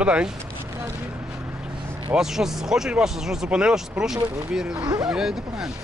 Добрий день. А вас що хочуть вас щось зупинили, щось порушили? Провірили, провіряю документи.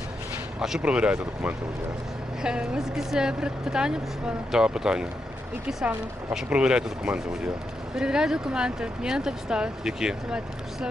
А що перевіряєте документи водія? Е, У вас якісь е, пр- питання прийшло? Та питання. Які саме? А що перевіряєте документи водія? Перевіряю документи. Є на то підстави. Які? Давайте,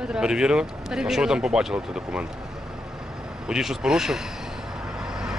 дороги. Перевірили? А що ви там побачили ті документи? Водій щось порушив?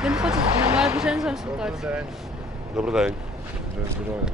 Він хоче, немає бажання з вами спілкуватися. Добрий день. Здоров'я.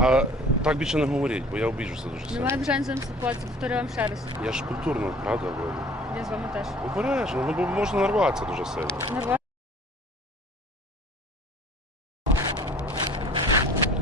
А так більше не говоріть, бо я обіжуся дуже сильно. Немає бажання з вами спілкуватися. Повторюю вам ще раз. Я ж культурно, правда, говорю. Я з вами теж. Обережно, ну бо можна нарватися дуже сильно. Нормально.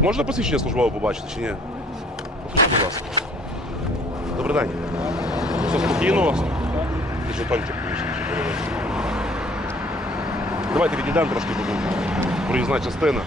Можна посвідчення службове побачити чи ні? Покажіть, будь ласка. Добрий день. Все спокійно у вас? І жетончик. Давайте відійдемо трошки, бо проїзна частина. Е,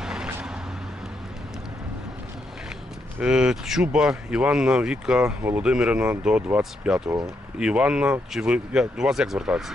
Чуба Іванна Віка Володимирівна до 25-го. Іванна, чи ви. Я, до вас як звертатися?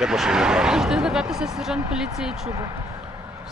Як ваше ім'я? Можете звертатися сержант поліції Чубо.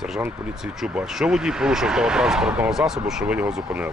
Сержант поліції Чуба. Що водій порушив того транспортного засобу, що ви його зупинили?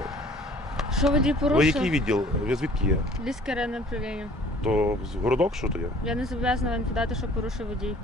Що водій Ви порушив? який відділ? Ви звідки є? Львівське районне управління. То з городок що то є? Я не зобов'язана вам подати, що порушив водій.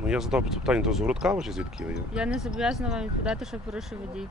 Ну я задав питання, то з городка ви чи звідки ви є? Я не зобов'язана вам відповідати, що порушив водій.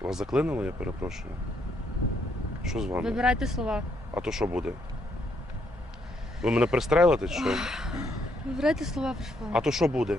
Вас заклинило, я перепрошую. Що з вами? Вибирайте слова. А то що буде? Ви мене пристрелите чи що? Вибирайте слова, прошу пана. А то що буде?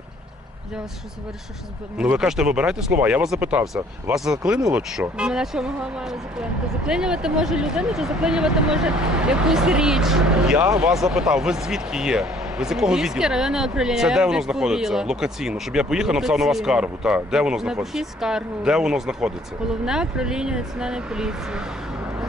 Я вас щось говорю, що щось буде. Ну ви кажете, вибирайте слова. Я вас запитався. Вас заклинило чи що? Мене що могла маємо заклинити? Заклинювати може людину, чи заклинювати може якусь річ. Я вас запитав, ви звідки є? Ви з якого відділу? районне управління. Це де воно знаходиться? Локаційно, щоб я поїхав, написав на вас Локаційно. скаргу. Так, де воно знаходиться? Напишіть скаргу. Де воно знаходиться? Головне управління національної поліції.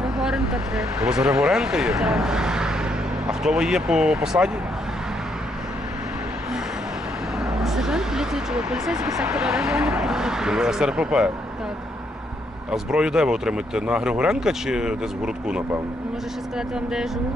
Григоренка 3. Ви з Григоренка є? Так. А хто ви є по посаді? Сержант поліції чула. Поліцейський сектор регіональних Ви поліції. СРПП. Так. А зброю де ви отримаєте? На Григоренка чи десь в городку, напевно? Може ще сказати вам, де я живу?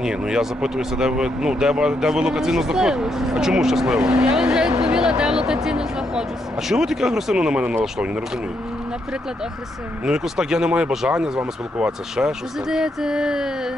Ні, ну я запитуюся, де ви, ну, де, ви- де ви локаційно знаходитесь. А чому щасливо? Я вам вже відповіла, де я локаційно знаходжуся. А чого ви такі агресивно на мене налаштовані? Не розумію. Наприклад, агресивно. Ну якось так я не маю бажання з вами спілкуватися, ще щось. задаєте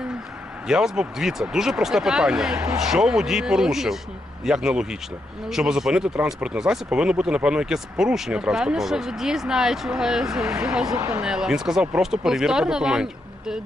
Я вас бо- дивіться, дуже просте питання. які Що водій порушив? Як нелогічно? Нелогічні. Щоб зупинити транспортний засіб, повинно бути, напевно, якесь порушення Напевно, транспортного що водій знає, чого я його зупинила. Він сказав просто перевірка вам, документів.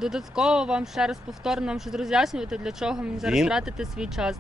Додатково вам ще раз повторно вам щось роз'яснювати, для чого мені зараз Він- тратити свій час.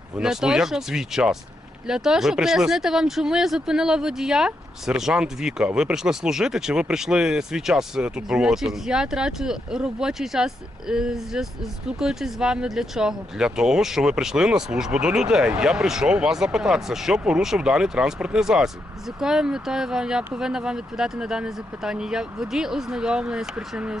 Ви для нас того, ну як щоб- свій час. Для того, Ви щоб прийшли з- пояснити вам, чому я зупинила водія, Сержант Віка, ви прийшли служити чи ви прийшли свій час е, тут проводити? значить я трачу робочий час, е, зв'яз- спілкуючись з вами для чого? Для того, що ви прийшли на службу до людей. Я прийшов вас запитатися, що порушив даний транспортний засіб. З якою метою вам я повинна вам відповідати на дане запитання? Я водій ознайомлений з причиною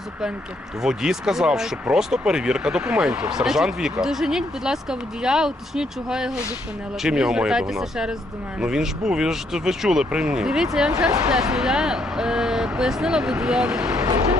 зупинки. Водій сказав, Давай. що просто перевірка документів. Сержант Значить, Віка. Доженіть, будь ласка, водія, уточніть, чого я його зупинила. Чим Тоді його маю звертайтеся догнати? ще раз до мене. Ну він ж був, він ж ви чули при мені. Дивіться, я вам ще раз поясню. Я е, пояснила водійові.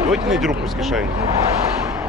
Витягніть руку з кишені.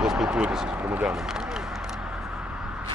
Ви спілкуєтеся з громадянами.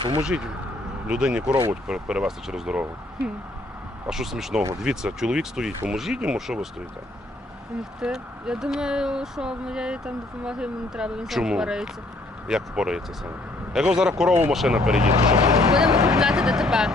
Поможіть людині корову пере- перевезти через дорогу. Хм. А що смішного? Дивіться, чоловік стоїть, поможіть йому, що ви стоїте? Помогти. Я думаю, що моєї там допомоги йому не треба, він Чому? сам впорається. Як впорається саме? Як зараз корову машина переїде, що буде? Будемо купляти ДТП.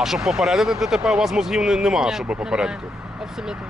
А щоб попередити ДТП, у вас мозгів не- нема, Ні, щоб немає. попередити. Абсолютно.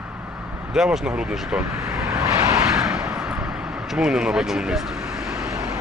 Де ваш нагрудний жетон? Чому він не на видному Бачите? місці?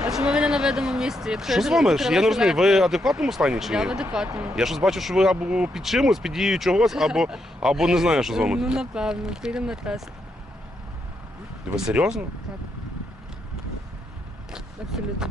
А чому ви не на видному місці? Якщо Що з живу вами? Я не розумію, ви в адекватному стані чи Я в ні? адекватному. Я щось бачу, що ви або під чимось, під дією чогось, або, або не знаю, що з вами. Ну, напевно, підемо на тест. Ви серйозно? Абсолютно.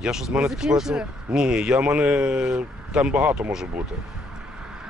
Я щось в мене таке? Ні, я в мене там багато може бути.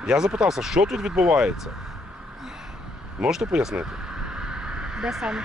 Я запитався, що тут відбувається? Можете пояснити? Де саме?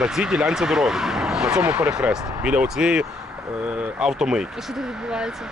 На цій ділянці дороги, на цьому перехресті, біля оцієї е, автомийки. І що тут відбувається?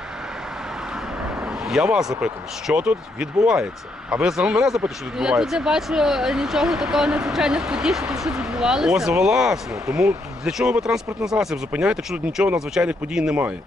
Я вас запитую, що тут відбувається? А ви саме мене запитуєте, що тут Ну, я тут відбувається? не бачу е, нічого такого надзвичайних подій, що тут щось відбувалося. Ось власне. Тому для чого ви транспортний засіб зупиняєте, якщо тут нічого надзвичайних подій немає?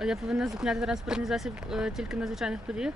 А Я повинна зупиняти транспортний засіб е, тільки на звичайних подіях?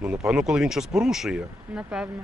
Ну, напевно, коли він щось порушує. Напевно.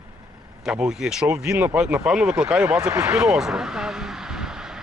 Або якщо він напа- напевно викликає у вас якусь підозру. Напевно.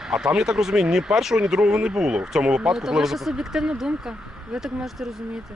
А там, я так розумію, ні першого, ні другого не було в цьому Ну, випадку, то коли ви ваша зап- суб'єктивна думка. Ви так можете розуміти.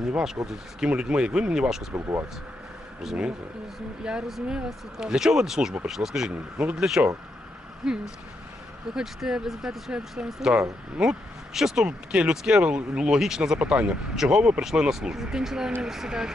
Мені важко, от з такими людьми, як ви, мені важко спілкуватися. Розумієте? Ну, Я розумію вас цілком. Для чого ви до служби прийшли? Скажіть мені. Ну для чого? Хм. Ви хочете запитати, що я прийшла на службу? Так. Ну, чисто таке людське, логічне запитання. Чого ви прийшли на службу? Закінчила університет.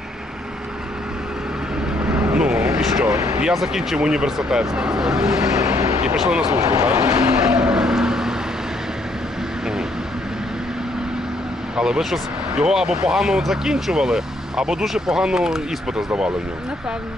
Ну і що? Я закінчив університет і прийшли на службу, так? Але ви щось його або погано закінчували, або дуже погано іспити здавали в нього. Напевно.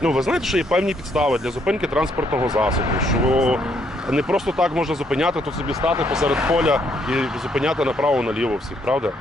Ну, ви знаєте, що є певні підстави для зупинки транспортного засобу, що не просто так можна зупиняти, тут собі стати посеред поля і зупиняти направо-наліво всіх, правда?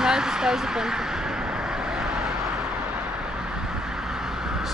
Знаю підстави зупинки.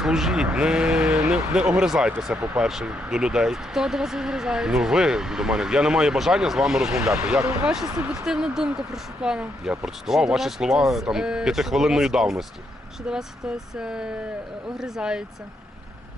Служіть, не, не, не огризайтеся, по-перше, до людей. Хто до вас вигризається? Ну ви до мене. Я не маю бажання з вами розмовляти. Як? Ваша суб'єктивна думка, прошу пана. Я процитував Що до ваші вас слова хтось, там е, п'ятихвилинної що до вас давності. Що до вас хтось е, огризається.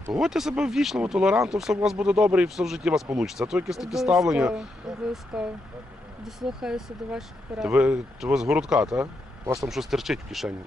Поводьте себе ввічливо, толерантно, все у вас буде добре і все в житті у вас вийде. А то якісь такі ставлення. Обов'язково, Обов'язково. Дослухаюся до ваших порад. Ви, ви з городка, так? У вас там щось терчить в кишені.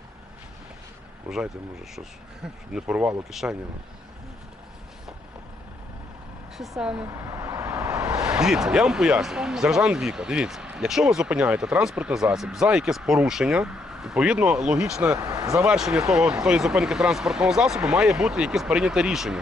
Вважайте, може, щось щоб не порвало кишені. Що саме? Дивіться, я вам поясню. Сержант Віка, дивіться, якщо ви зупиняєте транспортний засіб за якесь порушення, відповідно, логічне завершення того, тої зупинки транспортного засобу має бути якесь прийняте рішення.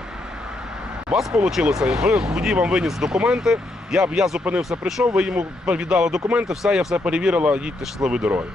У вас вийшло, ви, водій вам виніс документи, я, я зупинився, прийшов, ви йому віддали документи, все, я все перевірила, їдьте щасливої дороги.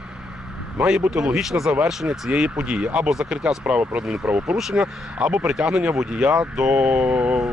Має бути логічне завершення цієї події. Або закриття справи про адмінправопорушення, або притягнення водія до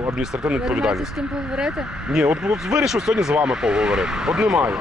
адміністративної Ви не маєте відповідальності. з ким поговорити? Ні, от, от вирішив сьогодні з вами поговорити. От немає.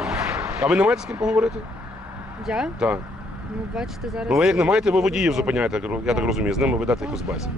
А ви не маєте з ким поговорити? Я? Так. Ну, бачите, зараз. Ну ви як не маєте, ви водіїв зупиняєте, я так Так. розумію, з ними ведете якусь бесіду.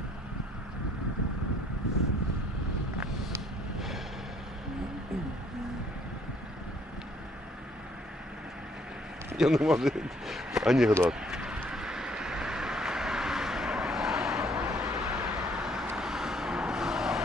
Я не можу. Анекдот.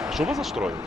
А що ви за строїте?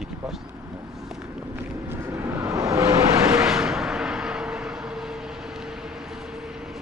Екіпаж?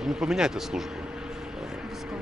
Не поміняйте службу.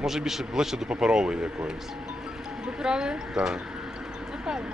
Може більше ближче до паперової якоїсь. Ви праві? Так. Напевно.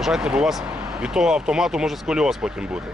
І вважайте, бо у вас від того автомату може сколіоз потім бути.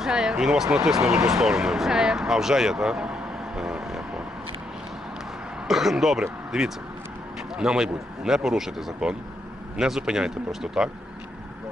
Вже є. Він у вас натисне в одну сторону. Вже є. А, вже є, так? А, я понял. Добре, дивіться. На майбутнє. Не порушуйте закон, не зупиняйте просто так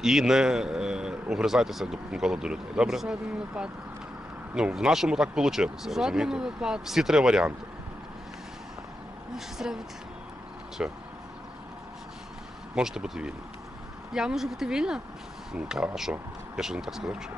і не е, огризайтеся до- ніколи до людей. Добре? В жодному випадку. Ну, в нашому так вийшло. В Розумієте? випадку. Всі три варіанти. Ну, що зробити? Все. Можете бути вільні. Я можу бути вільна? Ну, та, а що? Я що не так сказав? Що?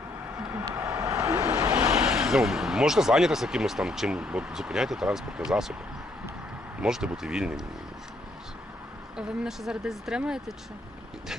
Ну, можете зайнятися якимось там, чим от, зупиняйте транспортні засоби. Можете бути вільні. А ви мене що зараз десь затримаєте чи?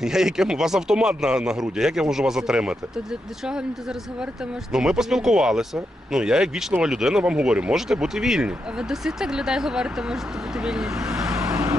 Я яким у вас автомат на, на груді, як я можу вас затримати? То для, для чого ви мені тут зараз говорите? Можете Ну, ми бути вільні? поспілкувалися. Ну, я як вічлива людина вам говорю, можете бути вільні. А ви до всіх так людей говорите, можете бути вільні.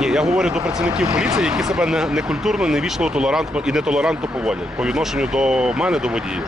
Ні, я говорю до працівників поліції, які себе не, некультурно, невічливо, толерантно і нетолерантно поводять по відношенню до мене, до водіїв.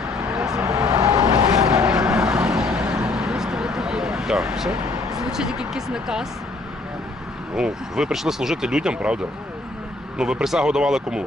Так, все. Звучить як якийсь наказ. Ну, ви прийшли служити людям, правда? Ну, ви присягу давали кому?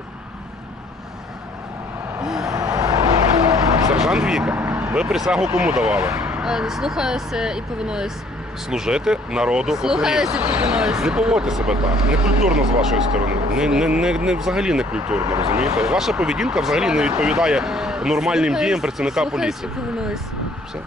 Сержант Віка, ви присягу кому давали? Е, Слухаюся і повинуюсь. Служити народу України. Слухаюся і повинуюсь. Не поводьте себе так. Некультурно з вашої сторони. Не, не, не, не взагалі не культурно, розумієте? Ваша поведінка взагалі не відповідає Е, нормальним слухаюсь- діям працівника слухаюсь поліції. і повинуюсь. Все.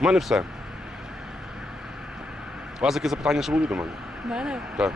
У мене все. У вас які запитання ще будуть до мене? В Мене? Так.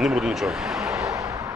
Не буде нічого.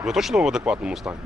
Ви точно в адекватному стані?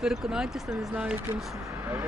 Переконайтеся, не знаю, яким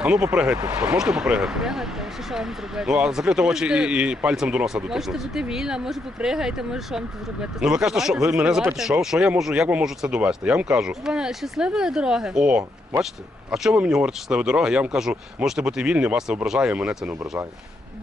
А ну попригайте. Можете попригати? пригати, що що вам зробити? Ну а закрити очі Можете- і, і пальцем до носа Можете доторкнутися. бути вільна, може попригайте, може що вам тут зробити. Ну ви кажете, що ви мене запитаєте, що, що я можу, як вам можу це довести? Я вам кажу, Пане, щасливої дороги. о, бачите? А що ви мені говорите щаслива дорога? Я вам кажу, можете бути вільні, вас це ображає, мене це не ображає. М,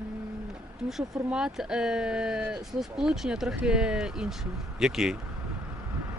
Тому що формат е, словосполучення трохи інший. Який?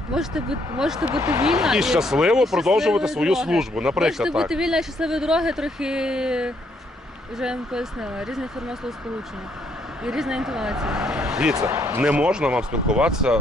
Можете бути, можете бути вільна І щасливо і продовжувати щасливої свою дороги. службу, наприклад, Можете так. бути вільна і щасливої дороги трохи вже я вам пояснила. Різний формат словосполучення і різна інтонація. Дивіться, не можна вам спілкуватися,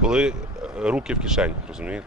коли е, руки в кишені, розумієте?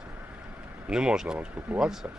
Не можна вам спілкуватися.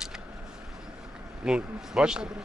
Ну, бачите, Добре.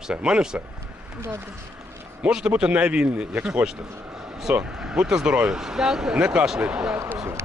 все. В мене все. Добре. Можете бути невільні, як хочете. Все, будьте здорові, Дякую. не кашляйте. Дякую. Все.